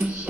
Yeah.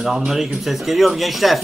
Selamünaleyküm. Ses geliyor mu gençler?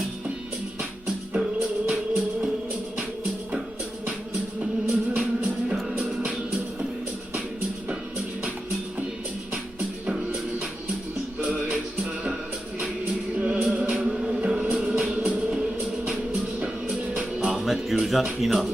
Ahmet Gürcan İnal.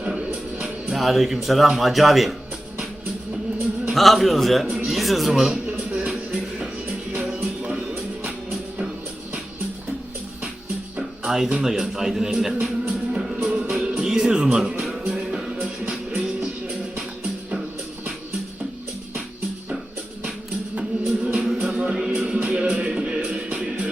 Ve aleykümselam Hacı abi. Ne yapıyorsunuz ya? İyisiniz umarım. Aydın da gelmiş. Aydın elle. İyisiniz umarım.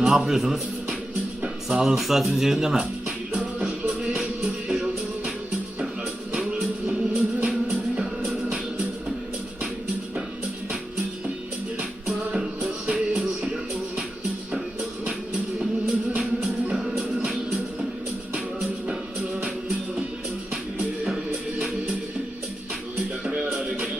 Ne yapıyorsunuz? Sağlık saatiniz yerinde mi?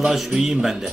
Allah'a şükür iyiyim ben de.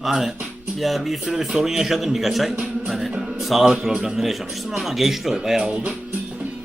Hani ya bir süre bir sorun yaşadım birkaç ay. Hani sağlık problemleri yaşamıştım ama geçti o bayağı oldu.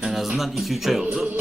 En azından 2-3 ay oldu.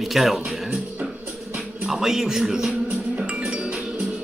2 ay oldu yani. Ama iyiyim şükür.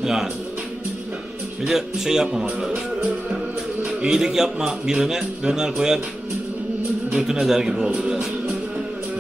Yani. Bir de şey yapmamak lazım. İyilik yapma birine döner koyar götüne der gibi oldu biraz.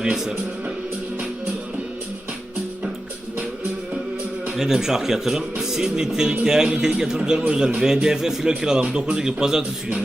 Neyse. Ne demiş Ak Yatırım? Siz nitelik, değerli nitelik yatırımcılarıma özel VDF filo kiralama 9 Ekim pazartesi günü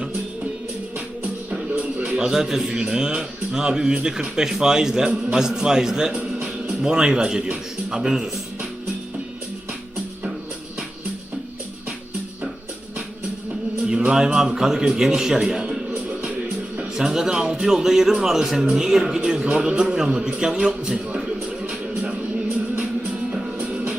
Pazartesi günü ne yapıyor? Yüzde 45 faizle, basit faizle bono ihraç ediyormuş. Haberiniz olsun. İbrahim abi Kadıköy geniş yer ya. Sen zaten altı yolda yerin vardı senin. Niye gelip gidiyorsun ki? Orada durmuyor mu? Dükkanın yok mu senin?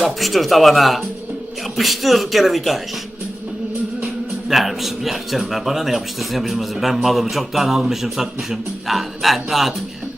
Yapıştır tavana. Yapıştır kerevitaş. Dermişim ya canım ben bana ne yapıştırsın yapışmasın. Ben malımı çoktan almışım satmışım. Yani ben rahatım yani.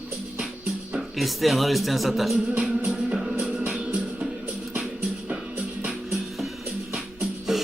İsteyen alır isteyen satar.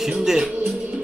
Şimdi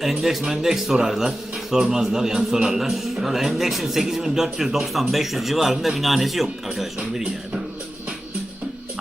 endeks mendeks sorarlar. Sormazlar yani sorarlar. Sonra endeksin 8490-500 civarında bir nanesi yok arkadaşlar bilin yani.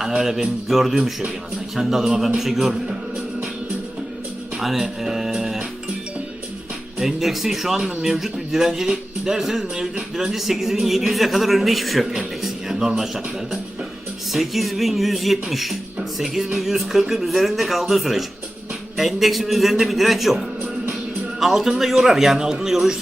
Hani öyle benim gördüğüm bir şey yok en. Kendi adıma ben bir şey görmüyorum. Hani eee endeksin şu anda mevcut bir direnci derseniz mevcut direnci 8700'e kadar önünde hiçbir şey yok endeksin yani normal şartlarda. 8170 8140'ın üzerinde kaldığı sürece endeksin üzerinde bir direnç yok. Altında yorar yani altında yoruş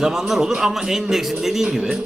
zamanlar olur ama endeksin dediğim gibi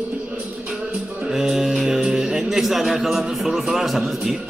eee endeksle alakalı soru sorarsanız diyeyim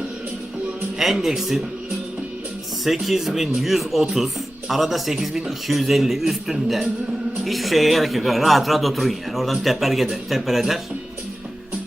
Endeksin 8130 arada 8250 üstünde hiçbir şeye gerek yok. Rahat rahat oturun yani. Oradan teper gider, teper eder.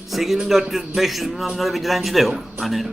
8400 500 bilmem ne bir direnci de yok. Hani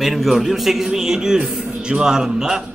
benim gördüğüm 8700 civarında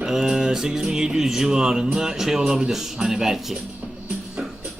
eee, 8700 civarında şey olabilir hani belki.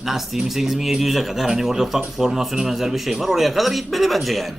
Nasıl diyeyim 8700'e kadar hani orada ufak bir formasyona benzer bir şey var. Oraya kadar gitmeli bence yani.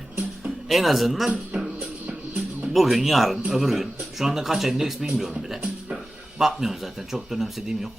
En azından bugün, yarın, öbür gün. Şu anda kaç endeks bilmiyorum bile. Bakmıyorum zaten. Çok da önemsediğim yok.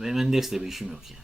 Benim endeksle bir işim yok ya.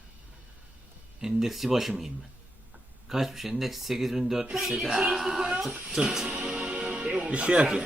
Endeksçi başı mıyım ben? Kaçmış endeks? 8400 Aa, tırt tırt. Bir şey yok ya.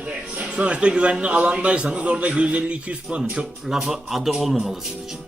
Sonuçta güvenli alandaysanız orada 150-200 puanın çok lafı adı olmamalı sizin için.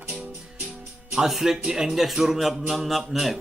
Ha sürekli endeks yorumu yap bilmem ne yap ne.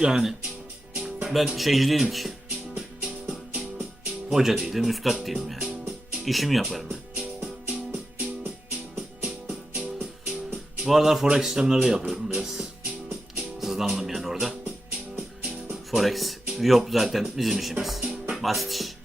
Yani ben şeyci değilim ki. Hoca değilim, üstad değilim yani. İşimi yaparım ben. Bu aralar forex işlemleri de yapıyorum biraz. Hızlandım yani orada. Forex, Viop zaten bizim işimiz. Basit iş.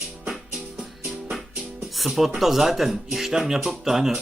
Spot'ta zaten işlem yapıp da hani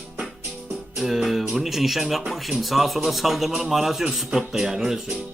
e, bunun için işlem yapmak için sağa sola saldırmanın manası yok spotta yani öyle söyleyeyim.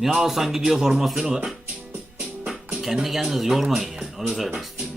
Ne alsan gidiyor formasyonu var. Kendi kendinizi yormayın yani. Onu söylemek istiyorum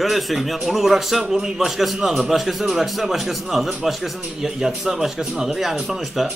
şöyle söyleyeyim yani onu bıraksa onu başkasını alır. Başkasını bıraksa başkasını alır. Başkasını ya- yatsa başkasını alır. Yani sonuçta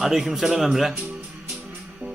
aleykümselam Emre.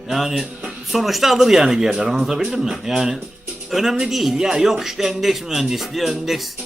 Yani sonuçta alır yani bir yerler anlatabildim mi? Yani önemli değil ya yok işte endeks mühendisliği, endeks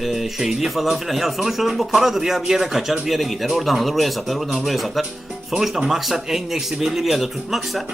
e, şeyliği falan filan. Ya sonuç olarak bu paradır ya bir yere kaçar bir yere gider. Oradan alır buraya satar buradan buraya satar. Sonuçta maksat endeksi belli bir yerde tutmaksa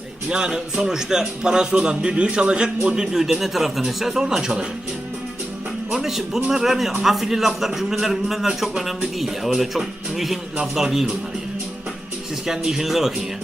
e, yani sonuçta parası olan düdüğü çalacak. O düdüğü de ne taraftan isterse oradan çalacak yani. Onun için bunlar hani hafili laflar, cümleler bilmemler çok önemli değil ya. Öyle çok mühim laflar değil bunlar yani. Siz kendi işinize bakın ya.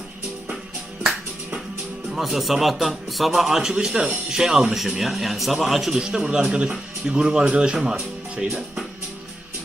Masa sabahtan sabah açılışta şey almışım ya. Yani sabah açılışta burada arkadaş bir grup arkadaşım var şeyde.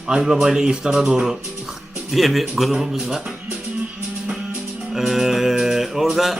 Ali Baba ile iftara doğru diye bir grubumuz var. Ee, orada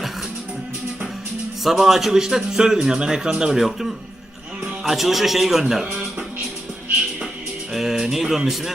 sabah açılışta söyledim ya ben ekranda bile yoktum. Açılışa şeyi gönderdim. Ee, neydi onun ismi?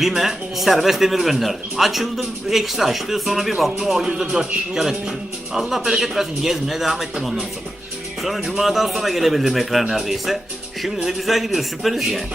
BİM'e serbest demir gönderdim. Açıldı, eksi açtı. Sonra bir baktım o yüzde dört kar etmişim. Allah bereket versin. Gezmeye devam ettim ondan sonra. Sonra Cuma'dan sonra gelebildim ekran neredeyse. Şimdi de güzel gidiyor. Süperiz yani.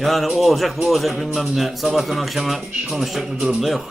Yani o olacak bu olacak bilmem ne. Sabahtan akşama konuşacak bir durum da yok.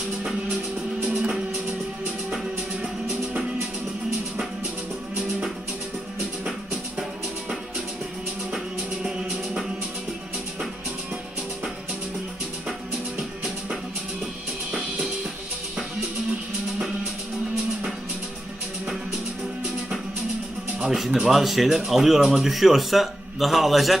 Abi şimdi bazı şeyler alıyor ama düşüyorsa daha alacak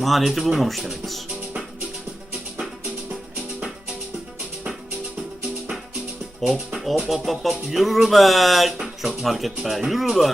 maliyeti bulmamış demektir. Hop hop hop hop hop yürü be. Çok market be yürü be.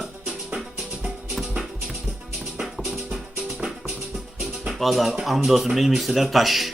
Vallahi hamdolsun benim hisseler taş.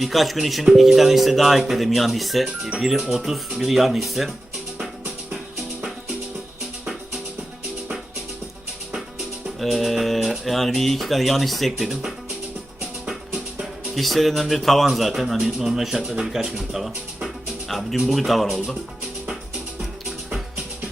Birkaç gün için iki tane hisse daha ekledim yan hisse. Biri 30, biri yan hisse. Yani bir iki tane yan hisse ekledim. Hisselerinden bir tavan zaten. Hani normal şartlarda birkaç gün tavan. Abi dün bugün tavan oldu.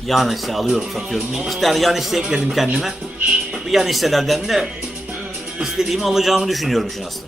Yan hisse alıyorum satıyorum. Bir iki tane yan hisse ekledim kendime. Bu yan hisselerden de istediğimi alacağımı düşünüyorum şu aslında.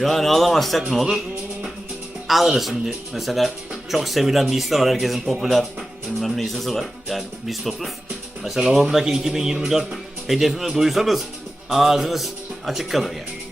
Yani alamazsak ne olur? Alırız şimdi. Mesela çok sevilen bir hisse var. Herkesin popüler bilmem ne hissesi var. Yani BIST 30. Mesela ondaki 2024 hedefimi duysanız ağzınız açık kalır yani.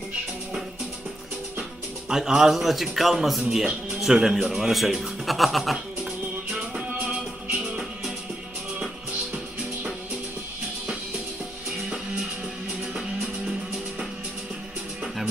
Ağzınız açık kalmasın diye söylemiyorum öyle söyleyeyim.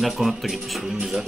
De konut da gitmiş bugün güzel.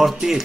Ford değil.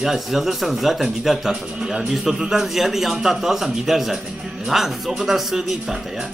Ya siz alırsanız zaten gider tahtalar. Yani 130'dan ziyade yan tahta alsam gider zaten yani. Ha, o kadar sığ değil tahta ya.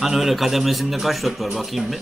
Hani öyle kademesinde kaç dört var bakayım bir.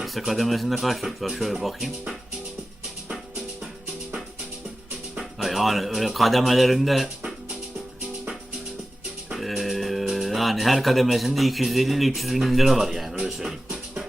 Mesela kademesinde kaç dört var şöyle bakayım. Ha yani öyle kademelerinde yani her kademesinde 250 ile 300 bin lira var yani öyle söyleyeyim.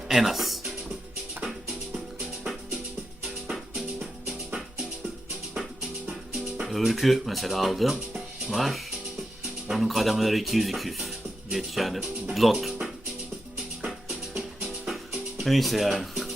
En az. Öbürkü mesela aldığım var. Onun kademeleri 200-200. Geç yani lot. Neyse yani.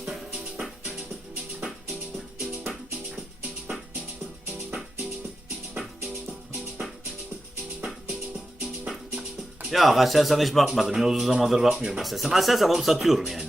Ya Aselsan hiç bakmadım. Ya uzun zamandır bakmıyorum Aselsan. Aselsan alıp satıyorum yani.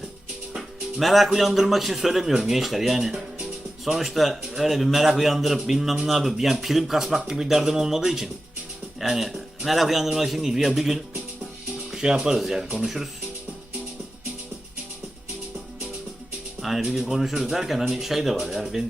Merak uyandırmak için söylemiyorum gençler yani. Sonuçta öyle bir merak uyandırıp bilmem ne yapıp yani prim kasmak gibi derdim olmadığı için. Yani merak uyandırmak için değil. Ya bir gün şey yaparız yani konuşuruz. Hani bir gün konuşuruz derken hani şey de var yani benim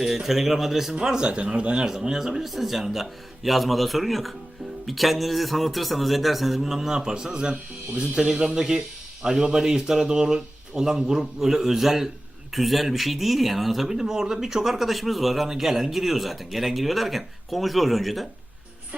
e, telegram adresim var zaten oradan her zaman yazabilirsiniz yani da yazmada sorun yok. Bir kendinizi tanıtırsanız ederseniz bilmem ne yaparsanız yani o bizim telegramdaki Ali Baba ile iftara doğru olan grup öyle özel tüzel bir şey değil yani anlatabildim mi? Orada birçok arkadaşımız var hani gelen giriyor zaten gelen giriyor derken konuşuyoruz önceden.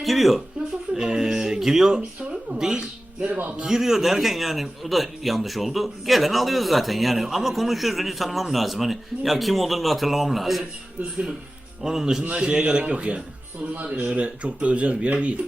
Giriyor. Nasılsın Ee, giriyor Bir sorun mu var? değil Merhaba abla. Giriyor derken yani o da yanlış oldu. Gelen alıyor zaten yani ama konuşuyoruz önce tanımam lazım hani ya kim olduğunu hatırlamam lazım. Evet, üzgünüm. Onun dışında şeye gerek yok yani. Sorunlar yaşıyor. Öyle çok da özel bir yer değil.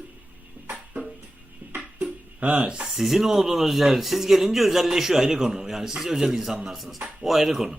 Ha sizin olduğunuz yer siz gelince özelleşiyor ayrı konu. Yani siz özel insanlarsınız. O ayrı konu.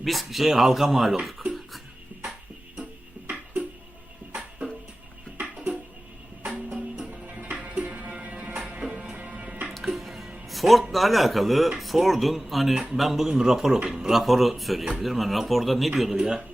Biz şey halka mal olduk. Ford'la alakalı Ford'un hani ben bugün bir rapor okudum. Raporu söyleyebilirim. Hani raporda ne diyordu ya?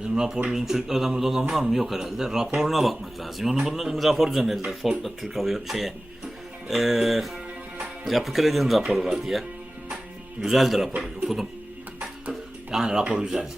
Bizim rapor bizim çocuklardan burada olan var mı? Yok herhalde. Raporuna bakmak lazım. Onun bunun bir rapor düzenlediler Ford'la Türk Hava şeye. Ee, yapı kredinin raporu vardı ya. Güzeldi raporu okudum. Yani rapor güzeldi.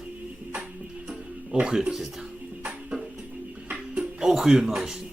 Okuyun siz de. Okuyun alışın.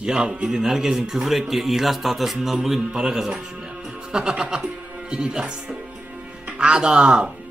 Ya gidin herkesin küfür ettiği ihlas tahtasından bugün para kazanmışım ya. ihlas. Adam.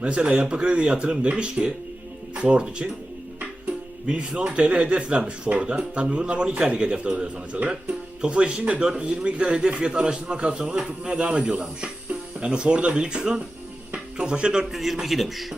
Mesela Yapı Kredi Yatırım demiş ki Ford için 1310 TL hedef vermiş Ford'a. Tabii bunlar 12 aylık hedefler oluyor sonuç olarak. Tofaş için de 422 TL hedef fiyat araştırma kapsamında tutmaya devam ediyorlarmış. Yani Ford'a 1310, Tofaş'a 422 demiş.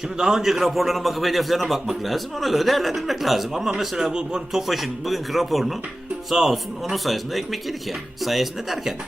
Şimdi daha önceki raporlarına bakıp hedeflerine bakmak lazım. Ona göre değerlendirmek lazım. Ama mesela bu, bu Tofaş'ın bugünkü raporunu sağ olsun onun sayesinde ekmek yedik yani. Sayesinde derken.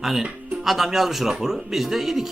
Hani adam yazmış raporu biz de yedik.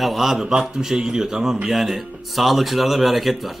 Ya abi baktım şey gidiyor tamam mı? Yani sağlıkçılarda bir hareket var.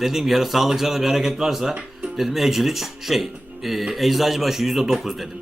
Dediğim gibi sağlıkçılarda bir hareket varsa dedim Eciliç şey e, Eczacıbaşı yüzde dokuz dedim.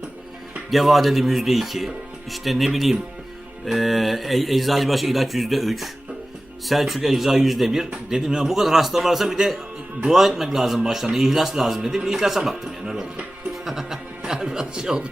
Deva dedim yüzde iki. İşte ne bileyim e, E- Eczacıbaşı ilaç yüzde üç. Selçuk Ecza yüzde bir. Dedim ya bu kadar hasta varsa bir de dua etmek lazım baştan. İhlas lazım dedim. İhlasa baktım yani öyle oldu. yani biraz şey oldu.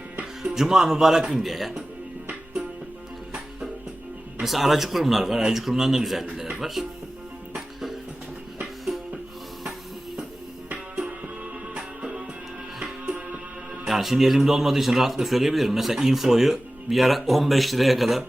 Cuma mübarek gün diye ya. Mesela aracı kurumlar var. Aracı kurumların da güzellikleri var. Yani şimdi elimde olmadığı için rahatlıkla söyleyebilirim. Mesela infoyu bir ara 15 liraya kadar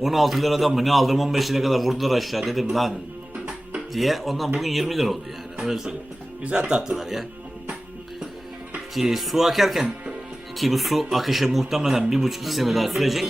16 liradan mı ne aldım 15 liraya kadar vurdular aşağı dedim lan diye. Ondan bugün 20 lira oldu yani öyle söyleyeyim. Güzel tatlılar ya. Ki su akarken ki bu su akışı muhtemelen bir buçuk iki sene daha sürecek.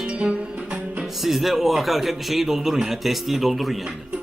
Siz de o akarken şeyi doldurun ya, testiyi doldurun yani.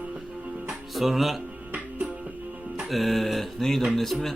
Sonra eee neydi onun ismi?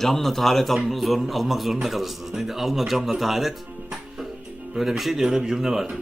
Camla taharet alma, zorun, almak zorunda kalırsınız. Neydi? Alma camla taharet. Böyle bir şey diye öyle bir cümle vardı.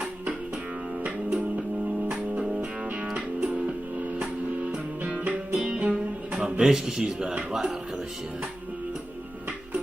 Lan 5 kişiyiz be. Vay arkadaş ya.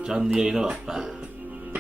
Canlı yayına bak be.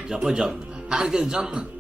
Capa canlı. Herkes canlı.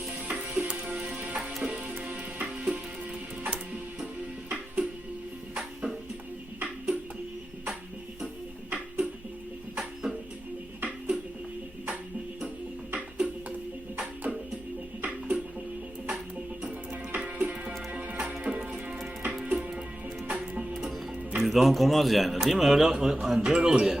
%10 komaz yani değil mi? Öyle anca öyle olur yani.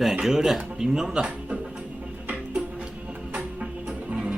Bence öyle. Bilmiyorum da. Hmm.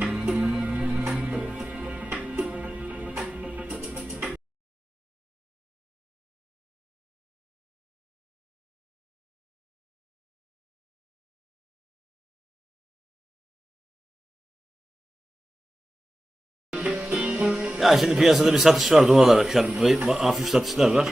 Ya şimdi piyasada bir satış var doğal olarak. Bu hafif satışlar var.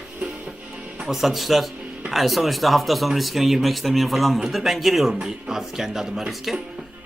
O satışlar hani sonuçta hafta sonu riskine girmek istemeyen falan vardır. Ben giriyorum bir hafif kendi adıma riske.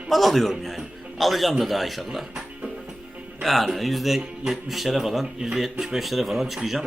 Mal alıyorum yani. Alacağım da daha inşallah. Yani yüzde yetmişlere falan, yüzde yetmiş beşlere falan çıkacağım.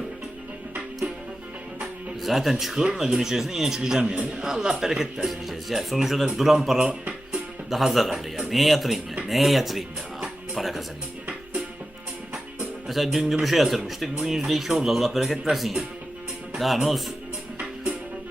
Zaten çıkıyorum da gün içerisinde yine çıkacağım yani. Allah bereket versin diyeceğiz. Yani sonuç olarak duran para daha zararlı yani. Neye yatırayım ya? Neye yatırayım ya? Para kazanayım. Mesela dün gümüşe yatırmıştık. Bugün yüzde iki oldu. Allah bereket versin ya. Daha ne olsun?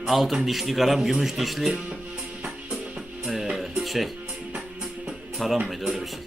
Altın dişli karam, gümüş dişli eee, şey param mıydı öyle bir şey.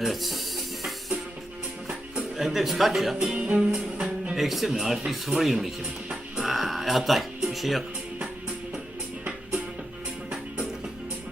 Evet. Endeks kaç ya? Eksi mi? Artık 0.22 mi? Aa, yatay. Bir şey yok.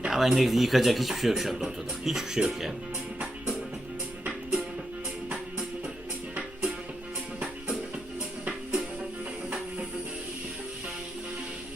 Ya endeksi yıkacak hiçbir şey yok şu anda ortada. Hiçbir şey yok yani.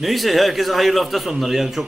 Neyse herkese hayırlı hafta sonları. Yani çok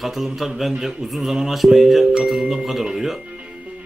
katılım tabii ben de uzun zaman açmayınca katılımda bu kadar oluyor.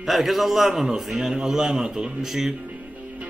Herkes Allah'a emanet olsun. Yani Allah'a emanet olun. Bir şey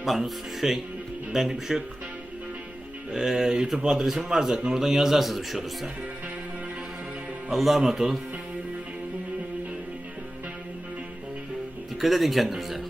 bana şey benlik bir şey yok. Ee, YouTube adresim var zaten. Oradan yazarsınız bir şey olursa. Allah'a emanet olun. Dikkat edin kendinize.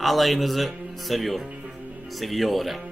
Alayınızı seviyorum. Seviyorum.